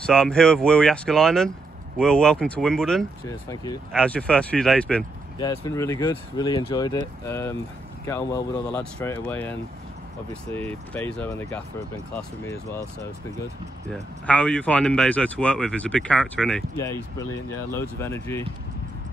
So I'm here with Will Jääskeläinen. Will, welcome to Wimbledon. Cheers, thank you. How's your first few days been? Yeah, it's been really good. Really enjoyed it. Um, get on well with all the lads straight away, and obviously Bezo and the gaffer have been class with me as well, so it's been good. Yeah. How are you finding Bezo to work with? He's a big character, isn't he? Yeah, he's brilliant. Yeah, loads of energy,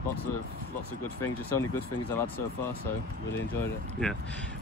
lots of lots of good things. Just only good things I've had so far, so really enjoyed it. Yeah.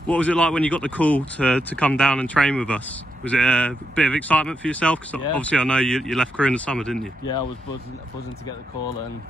What was it like when you got the call to, to come down and train with us? Was it a bit of excitement for yourself? Because Yeah. obviously I know you, you left Crewe in the summer, didn't you? Yeah, I was buzzing, buzzing to get the call and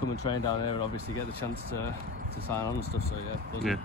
come and train down here, and obviously get the chance to to sign on and stuff. So yeah, buzzing. Yeah.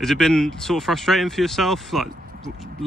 Has it been sort of frustrating for yourself? Like,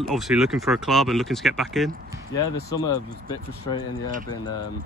obviously looking for a club and looking to get back in? Yeah, the summer was a bit frustrating. Yeah, I've been um,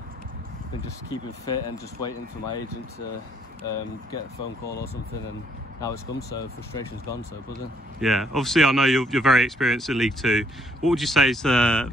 been just keeping fit and just waiting for my agent to um, get a phone call or something, and now it's come. So frustration's gone. So buzzing. Yeah. Obviously I know you're, you're very experienced in League Two. What would you say is the,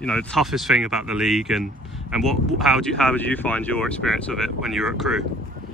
you know, toughest thing about the league and, and what, how, do you, how did you find your experience of it when you were at Crewe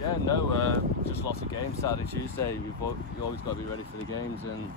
Yeah, no, uh, just lots of games Saturday, Tuesday. You've you always got to be ready for the games and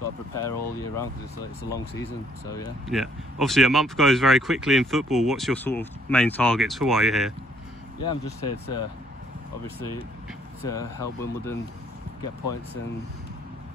got to prepare all year round because it's, a- it's a long season. So yeah. Yeah. Obviously, a month goes very quickly in football. What's your sort of main targets for while you're here? Yeah, I'm just here to obviously to help Wimbledon get points and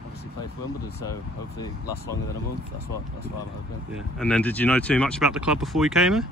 obviously play for Wimbledon. So hopefully last longer than a month. That's what that's what I'm hoping. Yeah. And then, did you know too much about the club before you came here?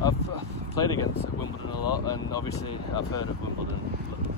I've uh, played against Wimbledon a lot, and obviously I've heard of Wimbledon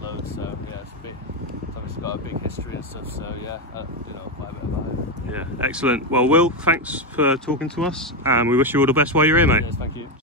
lo- loads. So yeah, it's a bit. It's obviously got a big history and stuff. So yeah, I do know quite a bit about it. Yeah. Excellent. Well, Will, thanks for talking to us, and we wish you all the best while you're here, mate. Yes, thank you.